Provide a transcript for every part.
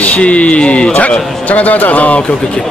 시작. 잠깐 잠깐 잠깐 아, 오케이, 오케이, 오케이.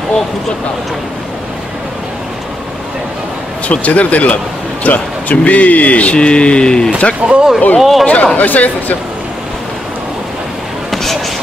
저 제대로 때리려고 자 준비 시작. 어, 시작 아, 시작했어 시작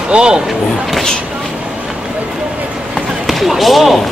어. 어.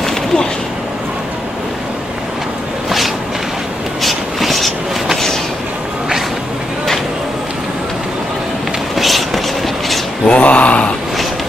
와,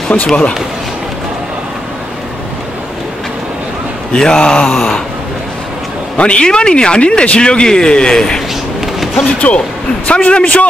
펀치 봐라. 이야. 아니, 일반인이 아닌데, 실력이. 30초 30, 30초!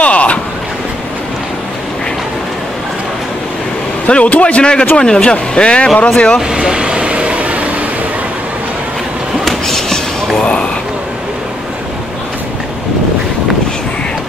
사실 오토바이 지나니까 좀만요, 잠시만. 예, 바로 하세요.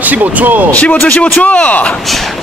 15초 15초, 15초!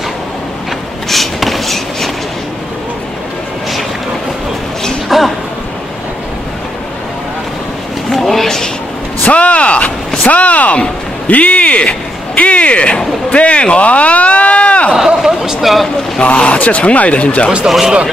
2, 1, 땡! 와! 멋있다. 아, 진짜 장난 아니다, 진짜. 멋있다, 멋있다.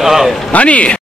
아니.